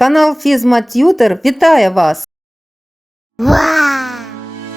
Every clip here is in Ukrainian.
Канал Фізма Т'ютер вітає вас!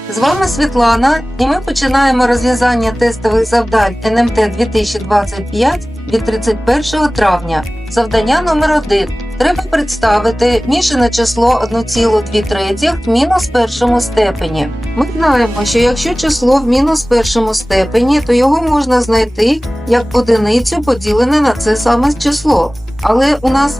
З вами Світлана, і ми починаємо розв'язання тестових завдань НМТ 2025 від 31 травня. Завдання номер 1 Треба представити мішане число 1,2 третіх в мінус першому степені. Ми знаємо, що якщо число в мінус першому степені, то його можна знайти як одиницю поділене на це саме число. Але у нас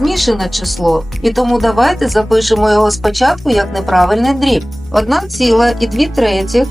мішане число, і тому давайте запишемо його спочатку як неправильний дріб. 1,2 третіх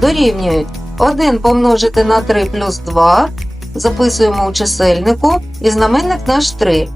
дорівнюють 1 помножити на 3 плюс 2, записуємо у чисельнику і знаменник наш 3.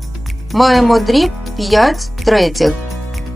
Маємо дріб 5 третіх.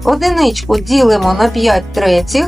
Одиничку ділимо на 5 третіх.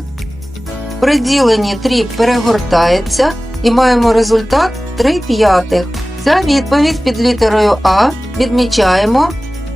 При діленні дріб перегортається і маємо результат 3 п'ятих. Ця відповідь під літерою А відмічаємо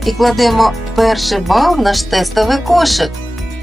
і кладемо перший бал в наш тестовий кошик.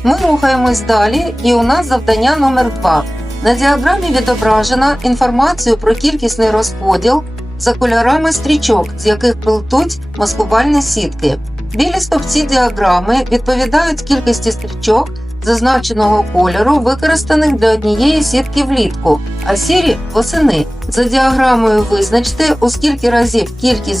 Ми рухаємось далі, і у нас завдання номер 2 На діаграмі відображена інформацію про кількісний розподіл за кольорами стрічок, з яких плетуть маскувальні сітки. Білі стовпці діаграми відповідають кількості стрічок зазначеного кольору, використаних для однієї сітки влітку, а сірі восени. За діаграмою визначте, у скільки разів кількість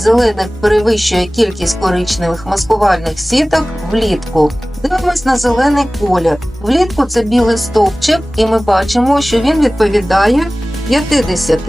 зелених перевищує кількість коричневих маскувальних сіток влітку. Дивимось на зелений колір. Влітку це білий стовпчик, і ми бачимо, що він відповідає 50.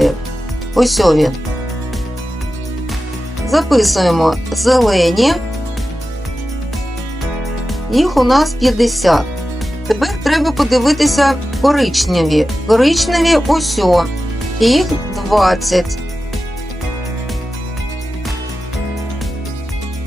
Ось він. Записуємо зелені. Їх у нас 50. Тепер треба подивитися коричневі. Коричневі ось їх 20.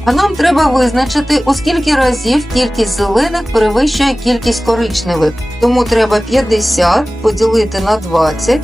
А нам треба визначити, у скільки разів кількість зелених перевищує кількість коричневих. Тому треба 50 поділити на 20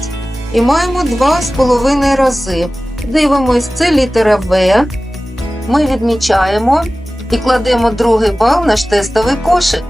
і маємо 2,5 рази. Дивимось, це літера В. Ми відмічаємо і кладемо другий бал в наш тестовий кошик.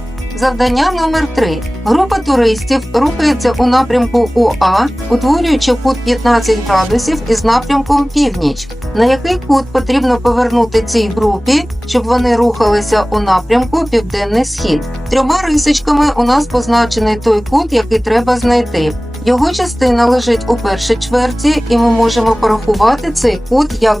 Завдання номер 3 Група туристів рухається у напрямку ОА, утворюючи кут 15 градусів із напрямком північ. На який кут потрібно повернути цій групі, щоб вони рухалися у напрямку Південний Схід? Трьома рисочками у нас позначений той кут, який треба знайти. Його частина лежить у першій чверті, і ми можемо порахувати цей кут як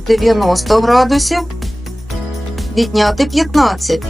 90 градусів, відняти 15.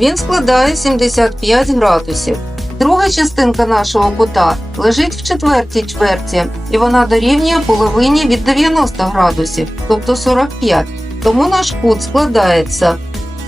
Він складає 75 градусів. Друга частинка нашого кута лежить в четвертій чверті, і вона дорівнює половині від 90 градусів, тобто 45. Тому наш кут складається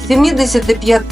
з 75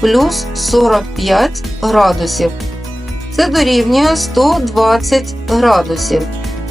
плюс 45 градусів. Це дорівнює 120 градусів.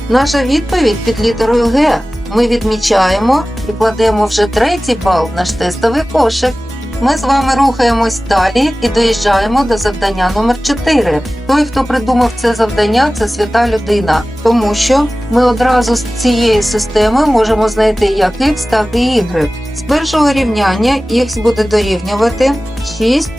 Наша відповідь під літерою Г. Ми відмічаємо і кладемо вже третій бал в наш тестовий кошик. Ми з вами рухаємось далі і доїжджаємо до завдання номер 4 Той, хто придумав це завдання, це свята людина, тому що ми одразу з цієї системи можемо знайти як x, так і y. З першого рівняння x буде дорівнювати 6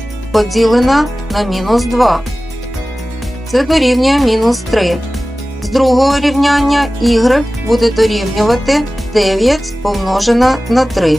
поділено на мінус 2. Це дорівнює мінус 3. З другого рівняння y буде дорівнювати 9 помножено на 3.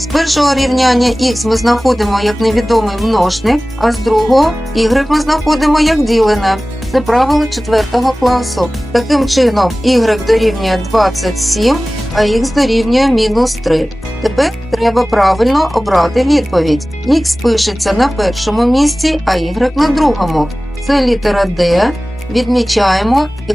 З першого рівняння х ми знаходимо як невідомий множник, а з другого y ми знаходимо як ділене. Це правило 4 класу. Таким чином, y дорівнює 27, а х дорівнює мінус 3. Тепер треба правильно обрати відповідь. Х пишеться на першому місці, а y на другому. Це літера D. Відмічаємо і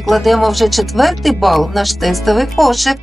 кладемо вже четвертий бал в наш тестовий кошик.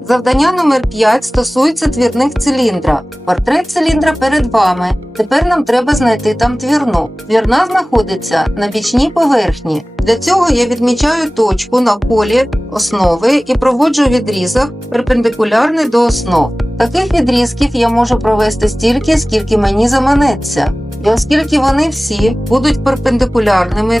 Завдання номер 5 стосується твірних циліндра. Портрет циліндра перед вами. Тепер нам треба знайти там твірну. Твірна знаходиться на бічній поверхні. Для цього я відмічаю точку на колі основи і проводжу відрізок перпендикулярний до основ. Таких відрізків я можу провести стільки, скільки мені заманеться. І оскільки вони всі будуть перпендикулярними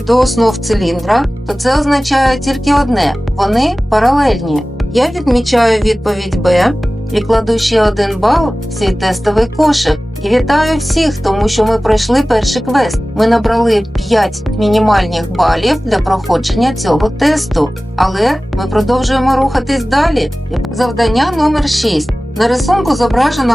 до основ циліндра, то це означає тільки одне: вони паралельні. Я відмічаю відповідь Б і кладу ще один бал в цей тестовий кошик. І вітаю всіх, тому що ми пройшли перший квест. Ми набрали 5 мінімальних балів для проходження цього тесту. Але ми продовжуємо рухатись далі. Завдання номер 6. На рисунку зображено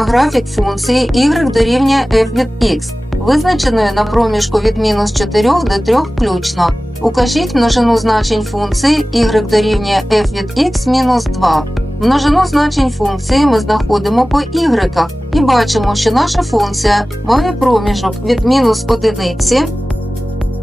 графік функції y дорівнює f від x, визначеної на проміжку від мінус 4 до 3 включно. Укажіть множину значень функції y дорівнює f від x мінус 2. Множину значень функції ми знаходимо по y і бачимо, що наша функція має проміжок від мінус 1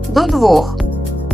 до 2.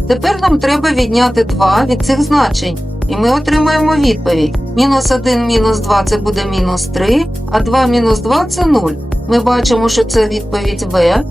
Тепер нам треба відняти 2 від цих значень, і ми отримаємо відповідь. Мінус 1 мінус 2 це буде мінус 3, а 2 мінус 2 це 0. Ми бачимо, що це відповідь В.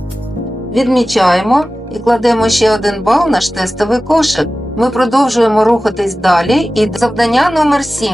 Відмічаємо і кладемо ще один бал наш тестовий кошик. Ми продовжуємо рухатись далі. І завдання номер 7.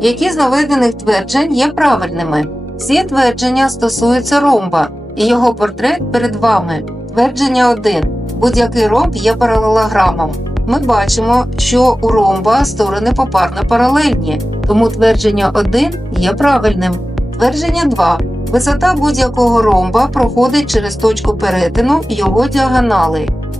Які з наведених тверджень є правильними? Всі твердження стосуються ромба, і його портрет перед вами. Твердження 1. Будь-який ромб є паралелограмом. Ми бачимо, що у ромба сторони попарно паралельні, тому твердження 1 є правильним. Твердження 2. Висота будь-якого ромба проходить через точку перетину його діагонали.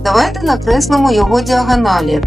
Давайте накреслимо його діагоналі.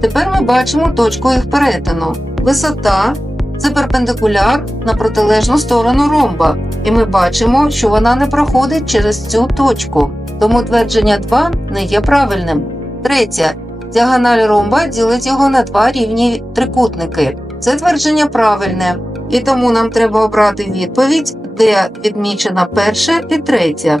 Тепер ми бачимо точку їх перетину. Висота це перпендикуляр на протилежну сторону ромба, і ми бачимо, що вона не проходить через цю точку. Тому твердження 2 не є правильним. Третє. Діагональ ромба ділить його на два рівні трикутники. Це твердження правильне, і тому нам треба обрати відповідь, де відмічена перша і третя.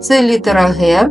Це літера Г.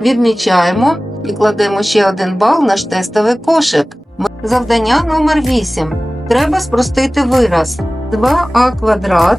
Відмічаємо і кладемо ще один бал наш тестовий кошик. Завдання номер 8. Треба спростити вираз 2а квадрат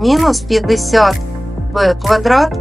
мінус 50b квадрат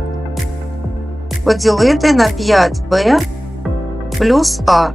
поділити на 5b плюс а.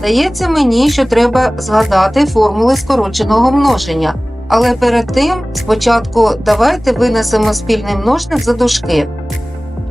Здається мені, що треба згадати формули скороченого множення. Але перед тим спочатку давайте винесемо спільний множник за дужки.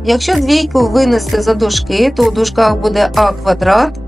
Якщо двійку винести за дужки, то у дужках буде а квадрат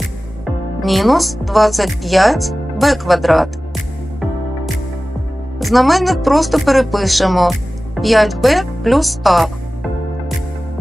мінус 25b квадрат. Знаменник просто перепишемо 5b плюс а.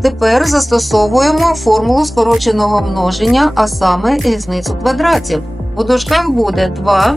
Тепер застосовуємо формулу скороченого множення, а саме різницю квадратів. У дужках буде 2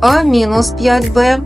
а мінус 5b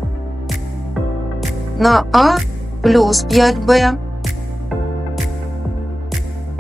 на а плюс 5b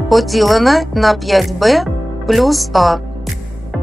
поділене на 5b плюс а.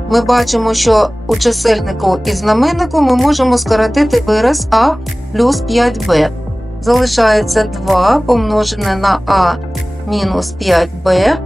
Ми бачимо, що у чисельнику і знаменнику ми можемо скоротити вираз а плюс 5b. Залишається 2 помножене на а мінус 5b.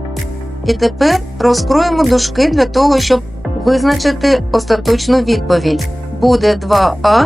І тепер розкроємо дужки для того, щоб визначити остаточну відповідь. Буде 2а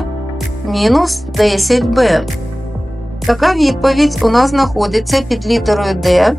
мінус 10b. Така відповідь у нас знаходиться під літерою D.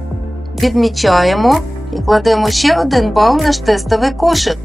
Відмічаємо і кладемо ще один бал в наш тестовий кошик.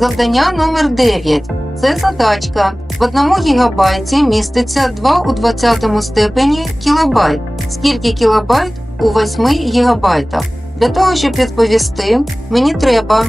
Завдання номер 9. Це задачка. В 1 гігабайті міститься 2 у 20 степені кілобайт. Скільки кілобайт у 8 гігабайтах? Для того, щоб відповісти, мені треба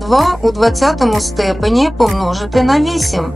2 у 20 степені помножити на 8.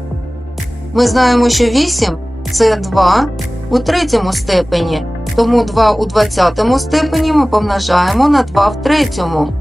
Ми знаємо, що 8 це 2 у третьому степені. Тому 2 у 20 степені ми помножаємо на 2 в третьому.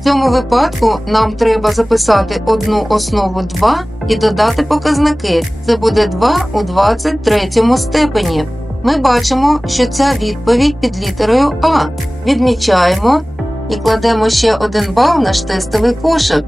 В цьому випадку нам треба записати одну основу 2 і додати показники. Це буде 2 у 23 степені. Ми бачимо, що ця відповідь під літерою А. Відмічаємо і кладемо ще один бал наш тестовий кошик.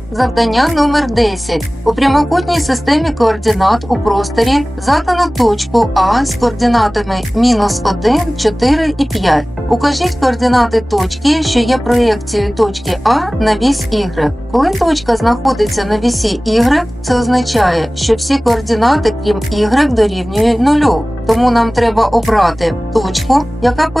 Завдання номер 10. У прямокутній системі координат у просторі задано точку А з координатами мінус 1, 4 і 5. Укажіть координати точки, що є проєкцією точки А на вісь Y. Коли точка знаходиться на вісі Y, це означає, що всі координати, крім Y, дорівнюють нулю. Тому нам треба обрати точку, яка по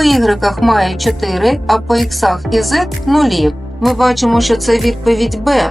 Y має 4, а по X і Z нулі. Ми бачимо, що це відповідь Б.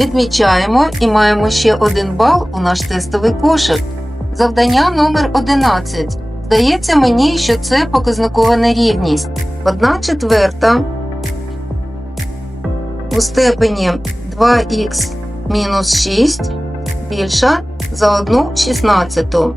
Відмічаємо і маємо ще один бал у наш тестовий кошик. Завдання номер 11. Здається мені, що це показникова нерівність. 1 четверта у степені 2х мінус 6 більша за 1 шістнадцяту.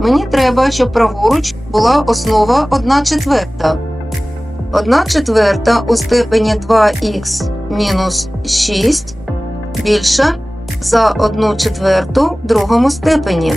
Мені треба, щоб праворуч була основа 1 четверта. 1 четверта у степені 2х мінус 6 більша за 1 четверту в другому степені.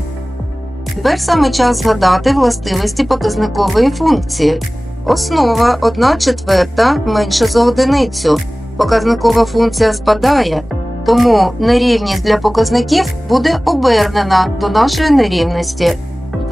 Тепер саме час згадати властивості показникової функції. Основа 1 четверта менша за одиницю. Показникова функція спадає, тому нерівність для показників буде обернена до нашої нерівності.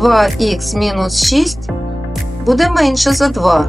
2х мінус 6 буде менше за 2.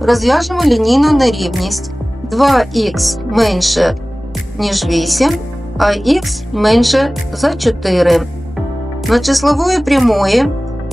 Розв'яжемо лінійну нерівність. 2х менше, ніж 8, а х менше за 4. На числової прямої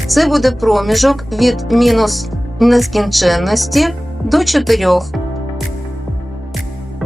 це буде проміжок від мінус нескінченності до 4.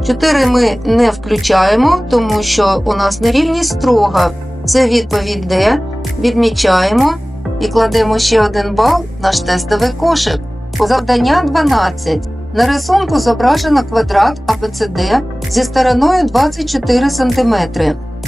4 ми не включаємо, тому що у нас нерівність строга. Це відповідь D. Відмічаємо і кладемо ще один бал в наш тестовий кошик. Завдання 12. На рисунку зображено квадрат ABCD зі стороною 24 см.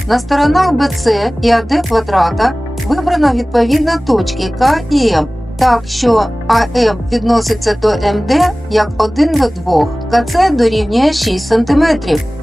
На сторонах BC і AD квадрата вибрано відповідно точки К і М, так що АМ відноситься до МД як 1 до 2. КЦ дорівнює 6 см.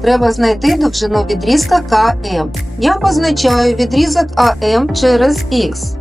Треба знайти довжину відрізка КМ. Я позначаю відрізок АМ через Х.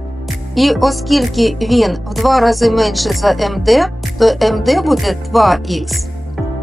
І оскільки він в два рази менше за МД, то МД буде 2х.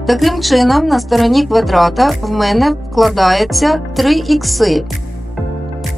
Таким чином, на стороні квадрата в мене вкладається 3х.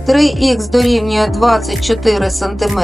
3х дорівнює 24 см,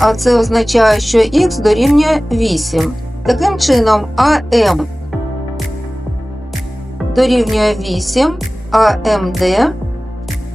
а це означає, що х дорівнює 8. Таким чином, АМ дорівнює 8, а МД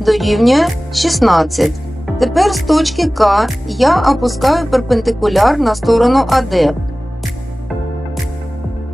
дорівнює 16. Тепер з точки К я опускаю перпендикуляр на сторону АД.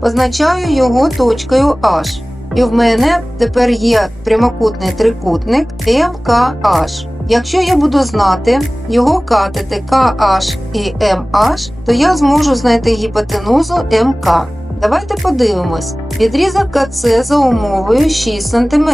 Позначаю його точкою H. І в мене тепер є прямокутний трикутник МКH. Якщо я буду знати його катети KH і MH, то я зможу знайти гіпотенузу МК. Давайте подивимось. Відрізок КЦ за умовою 6 см.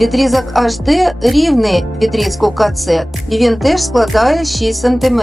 Відрізок HD рівний відрізку КЦ, і він теж складає 6 см.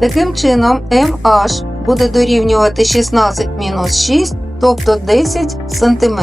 Таким чином, MH буде дорівнювати 16-6, тобто 10 см.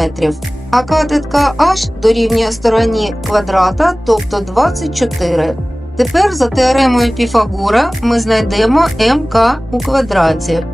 А катетка H дорівнює стороні квадрата, тобто 24. Тепер за теоремою Піфагора ми знайдемо МК у квадраті.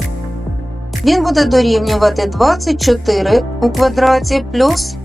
Він буде дорівнювати 24 у квадраті плюс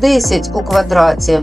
10 у квадраті.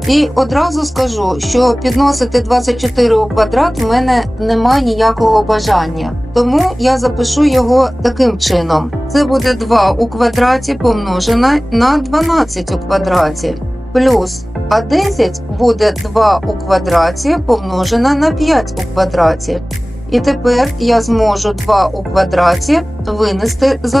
І одразу скажу, що підносити 24 у квадрат в мене немає ніякого бажання. Тому я запишу його таким чином. Це буде 2 у квадраті помножене на 12 у квадраті. Плюс а 10 буде 2 у квадраті помножене на 5 у квадраті. І тепер я зможу 2 у квадраті винести за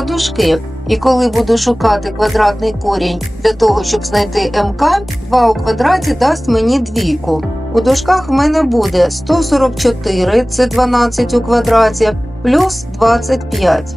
дужки. І коли буду шукати квадратний корінь для того, щоб знайти МК, 2 у квадраті дасть мені двійку. У дужках в мене буде 144, це 12 у квадраті, плюс 25.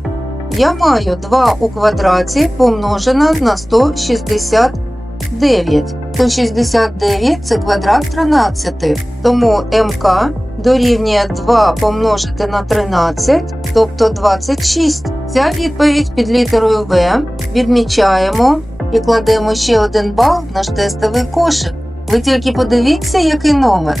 Я маю 2 у квадраті помножене на 169. 169 це квадрат 13. Тому МК дорівнює 2 помножити на 13, тобто 26. Ця відповідь під літерою В відмічаємо і кладемо ще один бал в наш тестовий кошик. Ви тільки подивіться, який номер.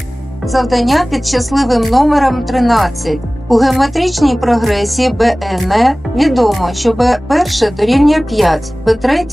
Завдання під щасливим номером 13. У геометричній прогресії БН відомо, що Б1 дорівнює 5, B3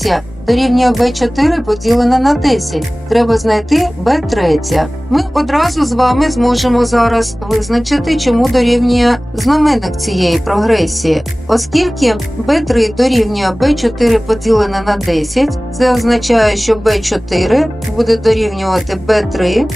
дорівнює B4 поділене на 10. Треба знайти B3. Ми одразу з вами зможемо зараз визначити, чому дорівнює знаменник цієї прогресії. Оскільки B3 дорівнює B4 поділене на 10, це означає, що B4 буде дорівнювати B3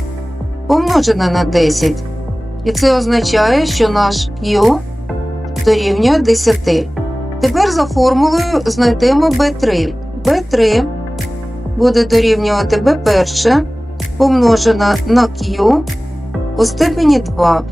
помножене на 10. І це означає, що наш Q дорівнює 10. Тепер за формулою знайдемо B3. B3 буде дорівнювати B1 помножена на Q у степені 2.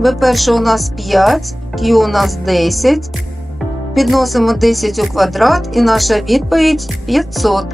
B1 у нас 5, Q у нас 10. Підносимо 10 у квадрат і наша відповідь 500.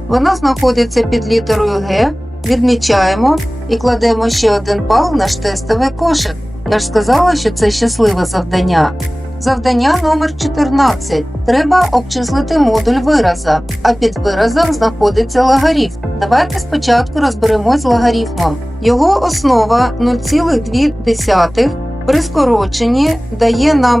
Вона знаходиться під літерою Г. Відмічаємо і кладемо ще один бал в наш тестовий кошик. Я ж сказала, що це щасливе завдання. Завдання номер 14. Треба обчислити модуль вираза, а під виразом знаходиться логарифм. Давайте спочатку розберемось з логарифмом. Його основа 0,2 при скороченні дає нам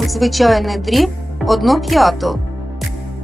звичайний дріб 1 п'яту.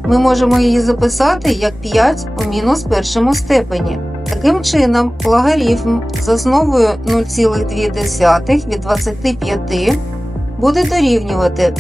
Ми можемо її записати як 5 у мінус першому степені. Таким чином, логарифм з основою 0,2 від 25 буде дорівнювати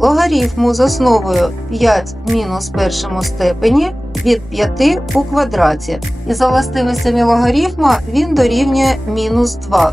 логарифму з основою 5 мінус першому степені від 5 у квадраті. І за властивостями логарифма він дорівнює мінус 2.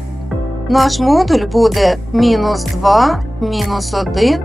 Наш модуль буде мінус 2 мінус 1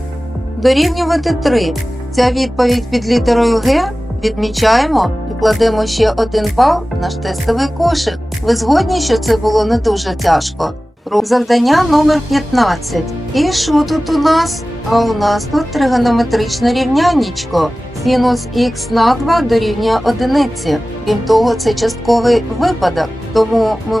дорівнювати 3. Ця відповідь під літерою Г відмічаємо і кладемо ще один бал в наш тестовий кошик. Ви згодні, що це було не дуже тяжко? Завдання номер 15. І що тут у нас? А у нас тут тригонометричне рівняннячко. Синус х на 2 дорівнює одиниці. Крім того, це частковий випадок, тому ми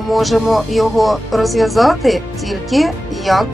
можемо його розв'язати тільки як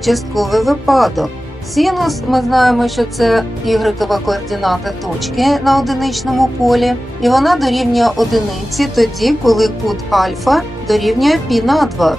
частковий випадок. Синус ми знаємо, що це ігрекова координата точки на одиничному полі, і вона дорівнює одиниці тоді, коли кут альфа дорівнює π на 2.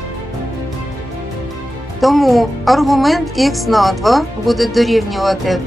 Тому аргумент х на 2 буде дорівнювати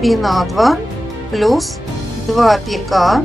π на 2 плюс 2πk,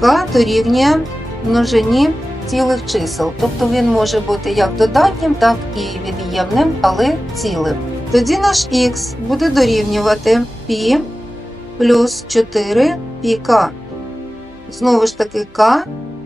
k дорівнює множині цілих чисел. Тобто він може бути як додатнім, так і від'ємним, але цілим. Тоді наш х буде дорівнювати π плюс 4 πk. Знову ж таки, k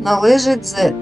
належить z.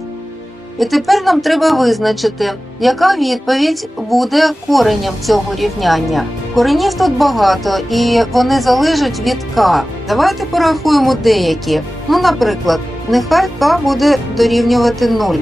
І тепер нам треба визначити, Яка відповідь буде коренем цього рівняння? Коренів тут багато і вони залежать від К. Давайте порахуємо деякі. Ну, наприклад, нехай К буде дорівнювати 0.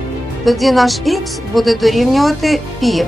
Тоді наш Х буде дорівнювати Пі.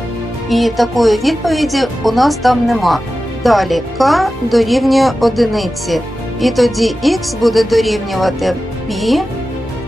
І такої відповіді у нас там нема. Далі К дорівнює одиниці. І тоді Х буде дорівнювати Пі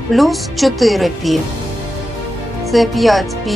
плюс 4 π Це 5 π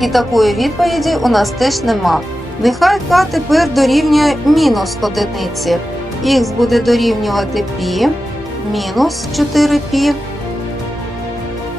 І такої відповіді у нас теж нема. Нехай k тепер дорівнює мінус одиниці. Х буде дорівнювати π мінус 4π,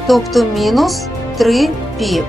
тобто мінус 3π.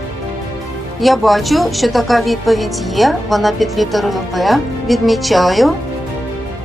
Я бачу, що така відповідь є, вона під літерою Б. Відмічаю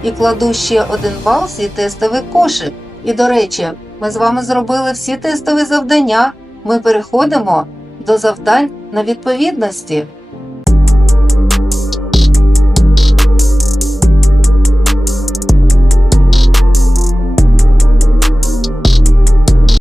і кладу ще один бал в свій тестовий кошик. І, до речі, ми з вами зробили всі тестові завдання. Ми переходимо до завдань на відповідності.